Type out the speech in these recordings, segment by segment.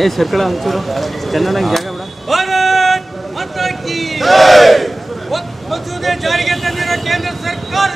ಏ ಸರ್ಕಳ ಅಂಚೂರು ಚೆನ್ನಾಗಿ ಜಾಗ ಬೇಡ ಭಾರತ್ ಮಾತಾ ಕಿ ವಕ್ಫ್ ಮಸೂದೆ ಜಾರಿಗೆ ತಂದಿರೋ ಕೇಂದ್ರ ಸರ್ಕಾರ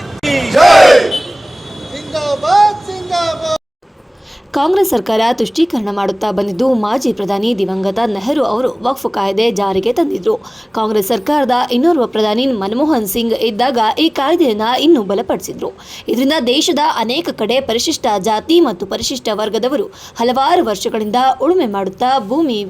ಕಾಂಗ್ರೆಸ್ ಸರ್ಕಾರ ತುಷ್ಟೀಕರಣ ಮಾಡುತ್ತಾ ಬಂದಿದ್ದು, ಮಾಜಿ ಪ್ರಧಾನಿ ದಿವಂಗತ ನೆಹರು ಅವರು ವಕ್ಫ್ ಕಾಯ್ದೆ ಜಾರಿಗೆ ತಂದಿದ್ರು. ಕಾಂಗ್ರೆಸ್ ಸರ್ಕಾರದ ಇನ್ನೋರ್ವ ಪ್ರಧಾನಿ ಮನಮೋಹನ್ ಸಿಂಗ್ ಇದ್ದಾಗ ಈ ಕಾಯ್ದೆಯನ್ನು ಇನ್ನೂ ಬಲಪಡಿಸಿದ್ರು. ಇದರಿಂದ ದೇಶದ ಅನೇಕ ಕಡೆ ಪರಿಶಿಷ್ಟ ಜಾತಿ ಮತ್ತು ಪರಿಶಿಷ್ಟ ವರ್ಗದವರು ಹಲವಾರು ವರ್ಷಗಳಿಂದ ಉಳುಮೆ ಮಾಡುತ್ತಾ ಭೂಮಿ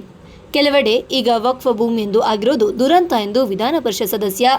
ಕೆಲವೆಡೆ ಈಗ ವಕ್ಫ್ ಭೂಮಿ ಎಂದು ಆಗಿರೋದು ದುರಂತ ಎಂದು ವಿಧಾನ ಪರಿಷತ್ ಸದಸ್ಯ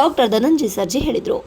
ಡಾಕ್ಟರ್ ಧನಂಜಯ ಸರ್ಜಿ ಹೇಳಿದರು.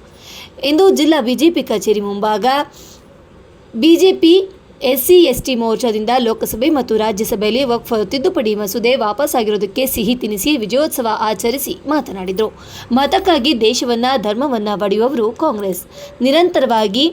ಇಂದು ಜಿಲ್ಲಾ ಬಿಜೆಪಿ ಕಚೇರಿ ಮುಂಭಾಗ ಬಿಜೆಪಿ ಎಸ್ಸಿ, ಎಸ್ಟಿ ಮೋರ್ಚಾದಿಂದ ಲೋಕಸಭೆ ಮತ್ತು ರಾಜ್ಯಸಭೆಯಲ್ಲಿ ವಕ್ಫ್ ತಿದ್ದುಪಡಿ ಮಸೂದೆ ವಾಪಸ್ಸಾಗಿರೋದಕ್ಕೆ ಸಿಹಿ ತಿನಿಸಿ ವಿಜಯೋತ್ಸವ ಆಚರಿಸಿ ಮಾತನಾಡಿದರು. ಮತಕ್ಕಾಗಿ ದೇಶವನ್ನ, ಧರ್ಮವನ್ನ ಬಡಿಯುವವರು ಕಾಂಗ್ರೆಸ್. ನಿರಂತರವಾಗಿ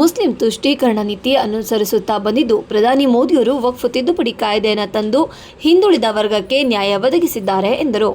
ಮುಸ್ಲಿಂ ತುಷ್ಟೀಕರಣ ನೀತಿ ಅನುಸರಿಸುತ್ತಾ ಬಂದಿದ್ದು, ಪ್ರಧಾನಿ ಮೋದಿಯವರು ವಕ್ಫ್ ತಿದ್ದುಪಡಿ ಕಾಯ್ದೆಯನ್ನು ತಂದು ಹಿಂದುಳಿದ ವರ್ಗಕ್ಕೆ ನ್ಯಾಯ ಒದಗಿಸಿದ್ದಾರೆ ಎಂದರು.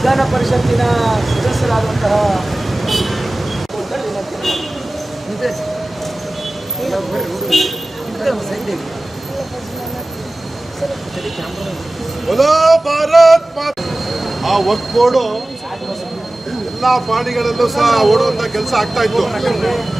ವಿಧಾನ ಪರಿಷತ್ತಿನ ಸದಸ್ಯರಾದಂತಹ ಆ ವರ್ಕ್ ಬೋರ್ಡು ಎಲ್ಲ ಪಾಣಿಗಳಲ್ಲೂ ಸಹ ಓಡುವಂತ ಕೆಲಸ ಆಗ್ತಾ ಇತ್ತು.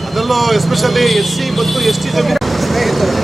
ಅದರಲ್ಲೂ ಎಸ್ಪೆಷಲಿ ಎಸ್ ಸಿ ಮತ್ತು ಎಸ್ ಟಿ ಜಮೀನು. ಸ್ನೇಹಿತರೆ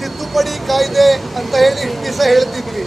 ತಿದ್ದುಪಡಿ ಕಾಯ್ದೆ ಅಂತ ಹೇಳಿ ಇಷ್ಟು ದಿವಸ ಹೇಳ್ತಿದ್ವಿ.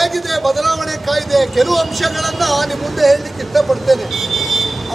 ಹೇಗಿದೆ, ಬದಲಾವಣೆ ಕಾಯ್ದೆ, ಕೆಲವು ಅಂಶಗಳನ್ನ ನಿಮ್ಮ ಮುಂದೆ ಹೇಳಲಿಕ್ಕೆ ಇಷ್ಟಪಡ್ತೇನೆ.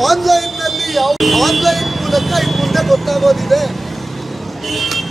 ಆನ್ಲೈನ್ನಲ್ಲಿ ಯಾವ ಆನ್ಲೈನ್ ಮೂಲಕ ಇನ್ನು ಮುಂದೆ ಗೊತ್ತಾಗೋದಿದೆ.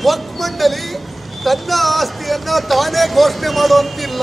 ವಕ್ ಮಂಡಳಿ ತನ್ನ ಆಸ್ತಿಯನ್ನ ತಾನೇ ಘೋಷಣೆ ಮಾಡುವಂತಿಲ್ಲ.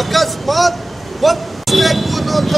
ಅಕಸ್ಮಾತ್ ಬೇಕು ಅನ್ನುವಂಥ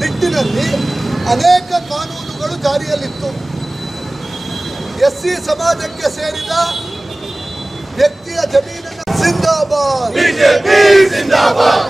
ನಿಟ್ಟಿನಲ್ಲಿ ಅನೇಕ ಕಾನೂನುಗಳು ಜಾರಿಯಲ್ಲಿತ್ತು. ಎಸ್ ಸಿ ಸಮಾಜಕ್ಕೆ ಸೇರಿದ ವ್ಯಕ್ತಿಯ ಜಮೀನನ್ನ ಸಿಂದಾಬಾದ್.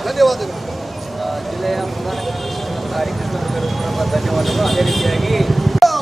ಧನ್ಯವಾದಗಳು. ಜಿಲ್ಲೆಯ ಪ್ರಧಾನ ಕೂಡ ಧನ್ಯವಾದಗಳು. ಅದೇ ರೀತಿಯಾಗಿ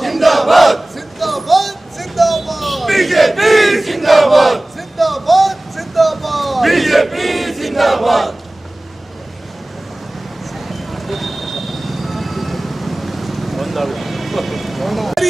ಸಿಂದಾಬಾದ್. ಸಿಂದಾಬಾದ್ ಸಿಂದಾಬಾದ್. ಬಿಜೆಪಿ ಸಿಂದಾಬಾದ್. ಸಿಂದಾಬಾದ್ ಸಿಂದಾಬಾದ್. ಬಿಜೆಪಿ ಸಿಂದಾಬಾದ್.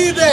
ಇದೆ.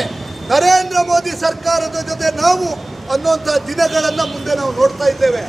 ನರೇಂದ್ರ ಮೋದಿ ಸರ್ಕಾರದ ಜೊತೆ ನಾವು ಅನ್ನುವಂಥ ದಿನಗಳನ್ನು ಮುಂದೆ ನಾವು ನೋಡ್ತಾ ಇದ್ದೇವೆ.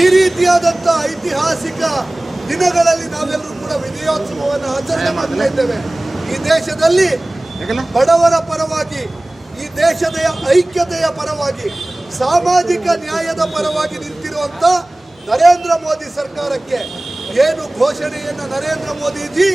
ಈ ರೀತಿಯಾದಂಥ ಐತಿಹಾಸಿಕ ದಿನಗಳಲ್ಲಿ ನಾವೆಲ್ಲರೂ ಕೂಡ ವಿಜಯೋತ್ಸವವನ್ನು ಆಚರಣೆ ಮಾಡ್ತಾ ಇದ್ದೇವೆ. ಈ ದೇಶದಲ್ಲಿ ಬಡವರ ಪರವಾಗಿ ಈ ದೇಶದ ಐಕ್ಯತೆಯ ಪರವಾಗಿ ಸಾಮಾಜಿಕ ನ್ಯಾಯದ ಪರವಾಗಿ ನಿಂತಿರುವಂಥ ನರೇಂದ್ರ ಮೋದಿ ಸರ್ಕಾರಕ್ಕೆ ಏನು ಘೋಷಣೆಯನ್ನು ನರೇಂದ್ರ ಮೋದಿಜಿ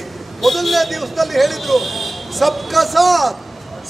ಮೊದಲನೇ ದಿವಸದಲ್ಲಿ ಹೇಳಿದರು. ಸಬ್ಕಾ ಸಾಥ್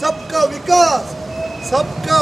ಸಬ್ಕಾ ವಿಕಾಸ್ ಸಬ್ಕಾ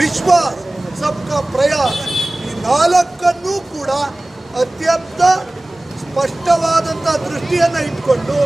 ವಿಶ್ವಾಸ್ ಸಬ್ಕಾ ಪ್ರಯಾಸ್. ಈ ನಾಲ್ಕನ್ನೂ ಕೂಡ ಅತ್ಯಂತ ಸ್ಪಷ್ಟವಾದಂಥ ದೃಷ್ಟಿಯನ್ನ ಇಟ್ಕೊಂಡು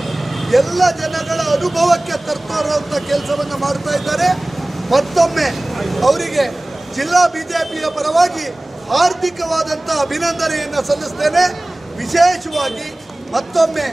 ಎಲ್ಲ ಜನಗಳ ಅನುಭವಕ್ಕೆ ತರ್ತಾ ಇರುವಂಥ ಕೆಲಸವನ್ನು ಮಾಡ್ತಾ ಇದ್ದಾರೆ. ಮತ್ತೊಮ್ಮೆ ಅವರಿಗೆ ಜಿಲ್ಲಾ ಬಿಜೆಪಿಯ ಪರವಾಗಿ ಹಾರ್ದಿಕವಾದಂಥ ಅಭಿನಂದನೆಯನ್ನು ಸಲ್ಲಿಸ್ತೇನೆ. ವಿಶೇಷವಾಗಿ ಮತ್ತೊಮ್ಮೆ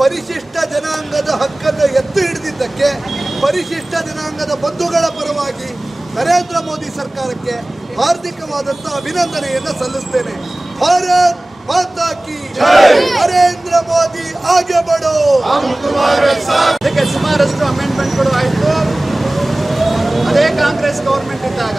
ಪರಿಶಿಷ್ಟ ಜನಾಂಗದ ಹಕ್ಕನ್ನು ಎತ್ತು ಹಿಡಿದಿದ್ದಕ್ಕೆ ಪರಿಶಿಷ್ಟ ಜನಾಂಗದ ಬಂಧುಗಳ ಪರವಾಗಿ ನರೇಂದ್ರ ಮೋದಿ ಸರ್ಕಾರಕ್ಕೆ ಹಾರ್ದಿಕವಾದಂಥ ಅಭಿನಂದನೆಯನ್ನು ಸಲ್ಲಿಸ್ತೇನೆ. ಭಾರತ್ ಮಾತಾ ಕಿ ನರೇಂದ್ರ ಮೋದಿ ಆಗೆ ಬಡೋ ಸುಮಾರಷ್ಟು ಅಮೆಂಡ್ಮೆಂಟ್ಗಳು ಆಯಿತು. ಅದೇ ಕಾಂಗ್ರೆಸ್ ಗೌರ್ಮೆಂಟ್ ಇದ್ದಾಗ,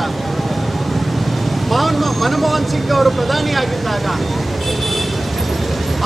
ಮೋಹನ್ ಮನಮೋಹನ್ ಸಿಂಗ್ ಅವರು ಪ್ರಧಾನಿಯಾಗಿದ್ದಾಗ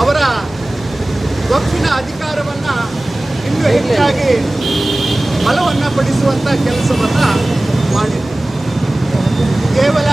ಅವರ ವಕ್ಫಿನ ಅಧಿಕಾರವನ್ನು ಇನ್ನೂ ಹೆಚ್ಚಾಗಿ ಬಲವನ್ನು ಪಡಿಸುವಂಥ ಕೆಲಸವನ್ನ ಮಾಡಿದ್ರು ಕೇವಲ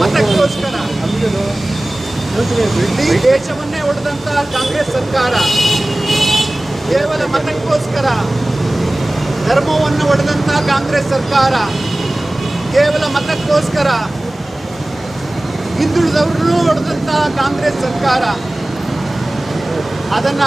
ಮತಕ್ಕೋಸ್ಕರ. ಇಡೀ ದೇಶವನ್ನೇ ಹೊಡೆದಂಥ ಕಾಂಗ್ರೆಸ್ ಸರ್ಕಾರ ಕೇವಲ ಮತಕ್ಕೋಸ್ಕರ ಧರ್ಮವನ್ನು ಹೊಡೆದಂಥ ಕಾಂಗ್ರೆಸ್ ಸರ್ಕಾರ ಕೇವಲ ಮತಕ್ಕೋಸ್ಕರ ಹಿಂದುಳಿದವ್ರನ್ನೂ ಹೊಡೆದಂಥ ಕಾಂಗ್ರೆಸ್ ಸರ್ಕಾರ. ಅದನ್ನ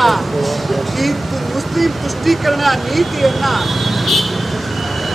ಈ ಮುಸ್ಲಿಂ ತುಷ್ಟೀಕರಣ ನೀತಿಯನ್ನ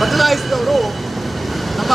ಬದಲಾಯಿಸಿದವರು ನಮ್ಮ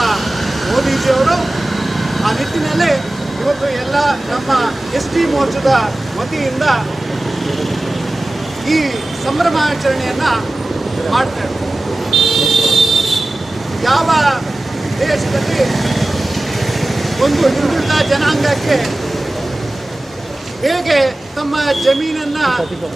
ಮೋದಿಜಿಯವರು. ಆ ನಿಟ್ಟಿನಲ್ಲಿ ಇವತ್ತು ಎಲ್ಲ ನಮ್ಮ ಎಸ್ ಟಿ ಮೋರ್ಚಾದ ವತಿಯಿಂದ ಈ ಸಂಭ್ರಮಾಚರಣೆಯನ್ನು ಮಾಡ್ತಾರೆ ಯಾವ ದೇಶದಲ್ಲಿ ಒಂದು ಹಿಂದುಳಿದ ಜನಾಂಗಕ್ಕೆ ಹೇಗೆ ತಮ್ಮ ಜಮೀನನ್ನ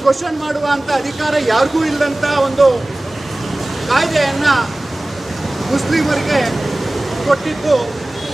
ಕ್ವಶನ್ ಮಾಡುವಂತ ಅಧಿಕಾರ ಯಾರಿಗೂ ಇಲ್ಲದಂಥ ಒಂದು ಕಾಯ್ದೆಯನ್ನ ಮುಸ್ಲಿಮರಿಗೆ ಕೊಟ್ಟಿದ್ದು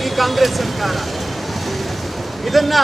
ಈ ಕಾಂಗ್ರೆಸ್ ಸರ್ಕಾರ. ಇದನ್ನ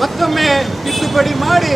ಮತ್ತೊಮ್ಮೆ ತಿದ್ದುಪಡಿ ಮಾಡಿ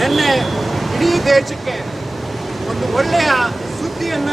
ನಿನ್ನೆ ಇಡೀ ದೇಶಕ್ಕೆ ಒಂದು ಒಳ್ಳೆಯ ಸುದ್ದಿಯನ್ನ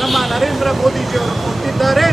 ನಮ್ಮ ನರೇಂದ್ರ ಮೋದಿಜಿಯವರು ಕೊಟ್ಟಿದ್ದಾರೆ.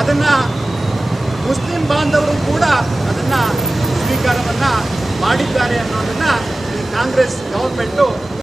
ಅದನ್ನ ಮುಸ್ಲಿಂ ಬಾಂಧವರು ಕೂಡ ಅದನ್ನ ಸ್ವೀಕಾರವನ್ನ ಮಾಡಿದ್ದಾರೆ ಅನ್ನೋದನ್ನ ಈ ಕಾಂಗ್ರೆಸ್ ಗವರ್ಮೆಂಟು